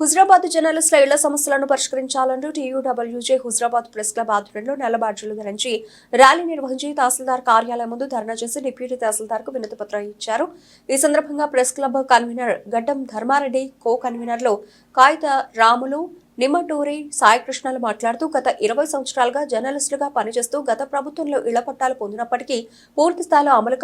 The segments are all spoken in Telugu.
హుజరాబాద్ జర్నలిస్టుల ఇళ్ళ సమస్యలను పరిష్కరించాలంటూ టీయూడబ్ల్యూజే హుజరాబాద్ ప్రెస్ క్లబ్ ఆధ్వర్యంలో నెల బ్యాడ్జీలు ధరించి ర్యాలీ నిర్వహించి తహసీల్దార్ కార్యాలయం ముందు ధర్నా చేసి డిప్యూటీ తహసీల్దార్కు వినతి పత్రం ఇచ్చారు. ఈ సందర్భంగా ప్రెస్ క్లబ్ కన్వీనర్ గడ్డం ధర్మారెడ్డి కో కన్వీనర్లు కాగిత రాములు నిమ్మటూరి సాయికృష్ణలు మాట్లాడుతూ గత ఇరవై సంవత్సరాలుగా జర్నలిస్టులుగా పనిచేస్తూ గత ప్రభుత్వంలో ఇళ్ళ పట్టాలు పొందినప్పటికీ పూర్తి స్థాయిలో అమలు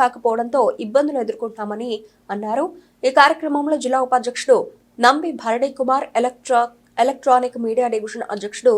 కాకపోవడంతో ఇబ్బందులు ఎదుర్కొంటామని అన్నారు. ఈ కార్యక్రమంలో జిల్లా ఉపాధ్యక్షుడు Nambi Bharani Kumar electro electronic media division అధ్యక్షుడు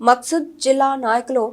మక్సుద్ జిల్లా నాయకులు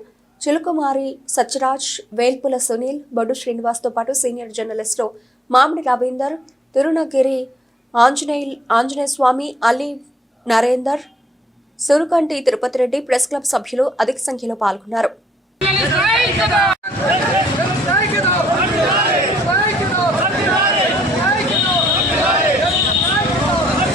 చిలుకుమారి సత్యరాజ్ వేల్పుల సునీల్ బొడ్డు శ్రీనివాస్తో పాటు సీనియర్ జర్నలిస్టులు మామిడి రవీందర్ తిరునగిరి ఆంజనేయ ఆంజనేయ స్వామి అలీ నరేందర్ సురుకంటి తిరుపతి రెడ్డి ప్రెస్ క్లబ్ సభ్యులు అధిక సంఖ్యలో పాల్గొన్నారు.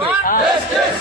Justice.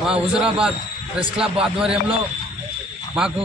మా హుజురాబాద్ ప్రెస్ క్లబ్ ఆధ్వర్యంలో మాకు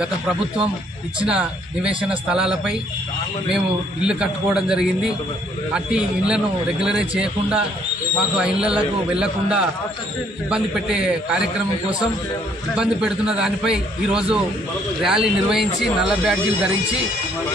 గత ప్రభుత్వం ఇచ్చిన నివేశన స్థలాలపై మేము ఇల్లు కట్టుకోవడం జరిగింది. అట్టి ఇళ్ళను రెగ్యులరైజ్ చేయకుండా మాకు ఆ ఇళ్ళకు వెళ్ళకుండా ఇబ్బంది పెట్టే కార్యక్రమం కోసం ఇబ్బంది పెడుతున్న దానిపై ఈరోజు ర్యాలీ నిర్వహించి నల్ల బ్యాడ్జీలు ధరించి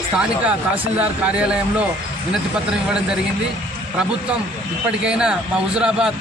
స్థానిక తహసీల్దార్ కార్యాలయంలో వినతి పత్రం ఇవ్వడం జరిగింది. ప్రభుత్వం ఇప్పటికైనా మా హుజురాబాద్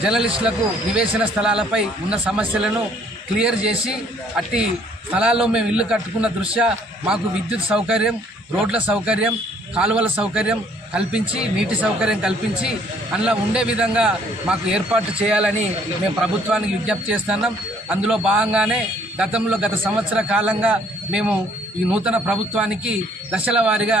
జర్నలిస్టులకు నివేశన స్థలాలపై ఉన్న సమస్యలను క్లియర్ చేసి అట్టి స్థలాల్లో మేము ఇల్లు కట్టుకున్న దృష్ట్యా మాకు విద్యుత్ సౌకర్యం రోడ్ల సౌకర్యం కాలువల సౌకర్యం కల్పించి నీటి సౌకర్యం కల్పించి అందులో ఉండే విధంగా మాకు ఏర్పాటు చేయాలని మేము ప్రభుత్వానికి విజ్ఞప్తి చేస్తున్నాం. అందులో భాగంగానే గతంలో గత సంవత్సర కాలంగా మేము ఈ నూతన ప్రభుత్వానికి దశల వారీగా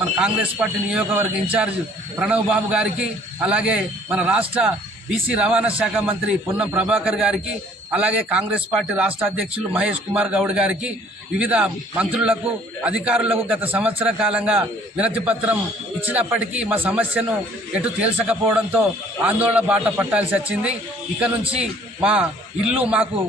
మన కాంగ్రెస్ పార్టీ నియోజకవర్గ ఇన్ఛార్జ్ ప్రణవ్ బాబు గారికి అలాగే మన రాష్ట్ర బీసీ రవాణా శాఖ మంత్రి పొన్నం ప్రభాకర్ గారికి అలాగే కాంగ్రెస్ పార్టీ రాష్ట్ర అధ్యక్షులు మహేష్ కుమార్ గౌడ్ గారికి వివిధ మంత్రులకు అధికారులకు గత సంవత్సర కాలంగా వినతి పత్రం ఇచ్చినప్పటికీ మా సమస్యను ఎటు తేల్చకపోవడంతో ఆందోళన బాట పట్టాల్సి వచ్చింది. ఇక నుంచి మా ఇల్లు మాకు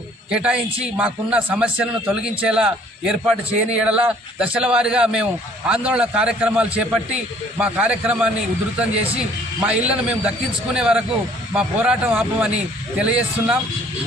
కేటాయించి మాకున్న సమస్యలను తొలగించేలా ఏర్పాటు చేయని ఎడల దశల వారీగా మేము ఆందోళన కార్యక్రమాలు చేపట్టి మా కార్యక్రమాన్ని ఉధృతం చేసి మా ఇళ్ళను మేము దక్కించుకునే వరకు మా పోరాటం ఆపమని తెలియజేస్తున్నాం.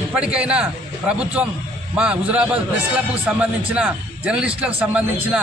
ఇప్పటికైనా ప్రభుత్వం మా హుజురాబాద్ ప్రెస్ క్లబ్కు సంబంధించిన జర్నలిస్టులకు సంబంధించిన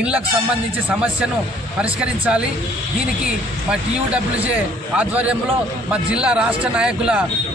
ఇండ్లకు సంబంధించి సమస్యను పరిష్కరించాలి. దీనికి మా టీయూడబ్ల్యూజే ఆధ్వర్యంలో మా జిల్లా రాష్ట్ర నాయకుల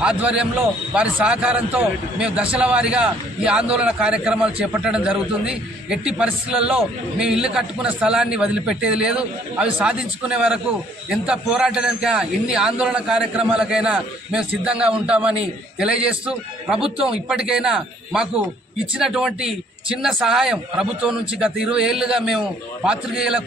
ఆధ్వర్యంలో వారి సహకారంతో మేము దశల వారీగా ఈ ఆందోళన కార్యక్రమాలు చేపట్టడం జరుగుతుంది. ఎట్టి పరిస్థితులలో మేము ఇల్లు కట్టుకున్న స్థలాన్ని వదిలిపెట్టేది లేదు. అవి సాధించుకునే వరకు ఎంత పోరాటానికైనా ఎన్ని ఆందోళన కార్యక్రమాలకైనా మేము సిద్ధంగా ఉంటామని తెలియజేస్తూ ప్రభుత్వం ఇప్పటికైనా మాకు ఇచ్చినటువంటి చిన్న సహాయం ప్రభుత్వం నుంచి గత ఇరవై ఏళ్ళుగా మేము పాత్రికేయులా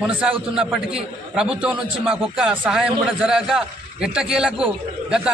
కొనసాగుతున్నప్పటికీ ప్రభుత్వం నుంచి మాకొక్క సహాయం కూడా జరగక ఎట్టకేలకు గత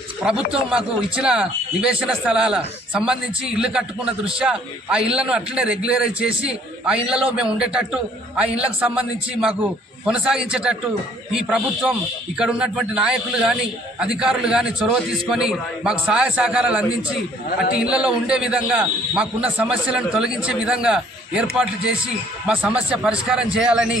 ప్రభుత్వం మాకు ఇచ్చిన నివేశన స్థలాల సంబంధించి ఇల్లు కట్టుకున్న దృష్ట్యా ఆ ఇళ్ళను అట్లనే రెగ్యులరైజ్ చేసి ఆ ఇళ్ళలో మేము ఉండేటట్టు ఆ ఇళ్ళకు సంబంధించి మాకు కొనసాగించేటట్టు ఈ ప్రభుత్వం ఇక్కడ ఉన్నటువంటి నాయకులు కానీ అధికారులు కానీ చొరవ తీసుకొని మాకు సహాయ సహకారాలు అందించి అట్టి ఇళ్ళలో ఉండే విధంగా మాకున్న సమస్యలను తొలగించే విధంగా ఏర్పాట్లు చేసి మా సమస్య పరిష్కారం చేయాలని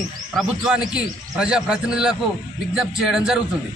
ప్రభుత్వానికి ప్రజాప్రతినిధులకు విజ్ఞప్తి చేయడం జరుగుతుంది.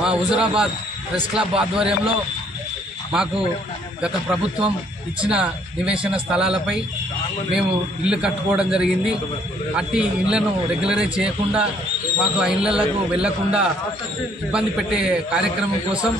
మా హుజురాబాద్ ప్రెస్ క్లబ్ ఆధ్వర్యంలో మాకు గత ప్రభుత్వం ఇచ్చిన నివేశన స్థలాలపై మేము ఇల్లు కట్టుకోవడం జరిగింది. అట్టి ఇళ్ళను రెగ్యులరైజ్ చేయకుండా మాకు ఆ ఇళ్ళకు వెళ్ళకుండా ఇబ్బంది పెట్టే కార్యక్రమం కోసం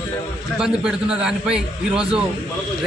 ఇబ్బంది పెడుతున్న దానిపై ఈరోజు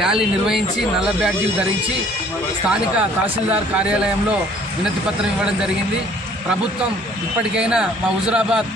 ర్యాలీ నిర్వహించి నల్ల బ్యాడ్జీలు ధరించి స్థానిక తహసీల్దార్ కార్యాలయంలో వినతి పత్రం ఇవ్వడం జరిగింది. ప్రభుత్వం ఇప్పటికైనా మా హుజురాబాద్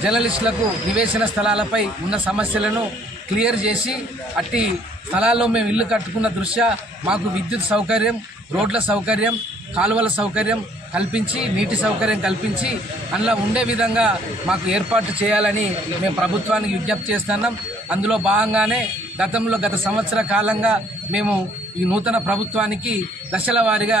జర్నలిస్టులకు నివేశన స్థలాలపై ఉన్న సమస్యలను క్లియర్ చేసి అట్టి స్థలాల్లో మేము ఇల్లు కట్టుకున్న దృష్ట్యా మాకు విద్యుత్ సౌకర్యం రోడ్ల సౌకర్యం కాలువల సౌకర్యం కల్పించి నీటి సౌకర్యం కల్పించి అందులో ఉండే విధంగా మాకు ఏర్పాటు చేయాలని మేము ప్రభుత్వానికి విజ్ఞప్తి చేస్తున్నాం. అందులో భాగంగానే గతంలో గత సంవత్సర కాలంగా మేము ఈ నూతన ప్రభుత్వానికి దశల వారీగా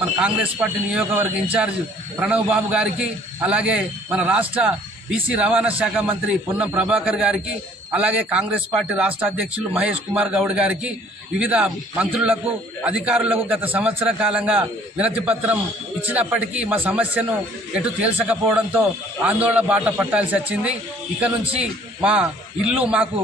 మన కాంగ్రెస్ పార్టీ నియోజకవర్గ ఇన్ఛార్జ్ ప్రణవ్ బాబు గారికి అలాగే మన రాష్ట్ర బీసీ రవాణా శాఖ మంత్రి పొన్నం ప్రభాకర్ గారికి అలాగే కాంగ్రెస్ పార్టీ రాష్ట్ర అధ్యక్షులు మహేష్ కుమార్ గౌడ్ గారికి వివిధ మంత్రులకు అధికారులకు గత సంవత్సర కాలంగా వినతి పత్రం ఇచ్చినప్పటికీ మా సమస్యను ఎటు తేల్చకపోవడంతో ఆందోళన బాట పట్టాల్సి వచ్చింది. ఇక నుంచి మా ఇల్లు మాకు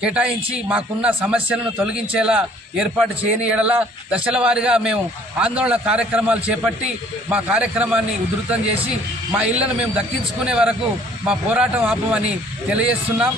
కేటాయించి మాకున్న సమస్యలను తొలగించేలా ఏర్పాటు చేయని ఎడల దశల వారీగా మేము ఆందోళన కార్యక్రమాలు చేపట్టి మా కార్యక్రమాన్ని ఉధృతం చేసి మా ఇళ్ళను మేము దక్కించుకునే వరకు మా పోరాటం ఆపమని తెలియజేస్తున్నాం.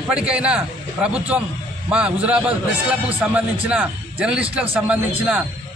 ఇప్పటికైనా ప్రభుత్వం మా హుజురాబాద్ ప్రెస్ క్లబ్కు సంబంధించిన జర్నలిస్టులకు సంబంధించిన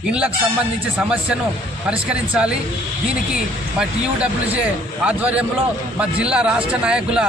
ఇళ్ళకు సంబంధించి సమస్యను పరిష్కరించాలి. దీనికి మా టీయూడబ్ల్యూజే ఆధ్వర్యంలో మా జిల్లా రాష్ట్ర నాయకుల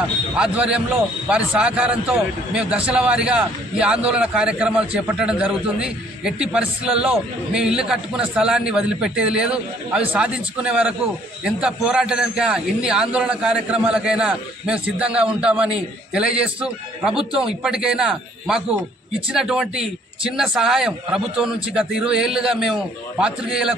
ఆధ్వర్యంలో వారి సహకారంతో మేము దశల వారీగా ఈ ఆందోళన కార్యక్రమాలు చేపట్టడం జరుగుతుంది. ఎట్టి పరిస్థితులలో మేము ఇల్లు కట్టుకున్న స్థలాన్ని వదిలిపెట్టేది లేదు. అవి సాధించుకునే వరకు ఎంత పోరాటానికైనా ఎన్ని ఆందోళన కార్యక్రమాలకైనా మేము సిద్ధంగా ఉంటామని తెలియజేస్తూ ప్రభుత్వం ఇప్పటికైనా మాకు ఇచ్చినటువంటి చిన్న సహాయం ప్రభుత్వం నుంచి గత ఇరవై ఏళ్ళుగా మేము పాత్రికేయుల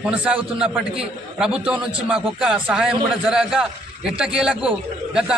కొనసాగుతున్నప్పటికీ ప్రభుత్వం నుంచి మాకొక్క సహాయం కూడా జరగక ఎట్టకేలకు గత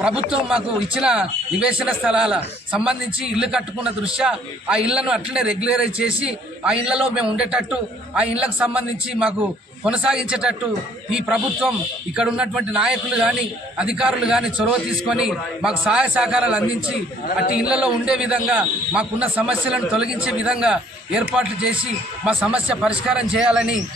ప్రభుత్వం మాకు ఇచ్చిన నివేశన స్థలాల సంబంధించి ఇల్లు కట్టుకున్న దృష్ట్యా ఆ ఇళ్ళను అట్లనే రెగ్యులరైజ్ చేసి ఆ ఇళ్ళలో మేము ఉండేటట్టు ఆ ఇళ్ళకు సంబంధించి మాకు కొనసాగించేటట్టు ఈ ప్రభుత్వం ఇక్కడ ఉన్నటువంటి నాయకులు కానీ అధికారులు కానీ చొరవ తీసుకొని మాకు సహాయ సహకారాలు అందించి అట్టి ఇళ్ళలో ఉండే విధంగా మాకున్న సమస్యలను తొలగించే విధంగా ఏర్పాట్లు చేసి మా సమస్య పరిష్కారం చేయాలని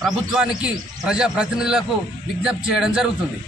ప్రభుత్వానికి ప్రజాప్రతినిధులకు విజ్ఞప్తి చేయడం జరుగుతుంది.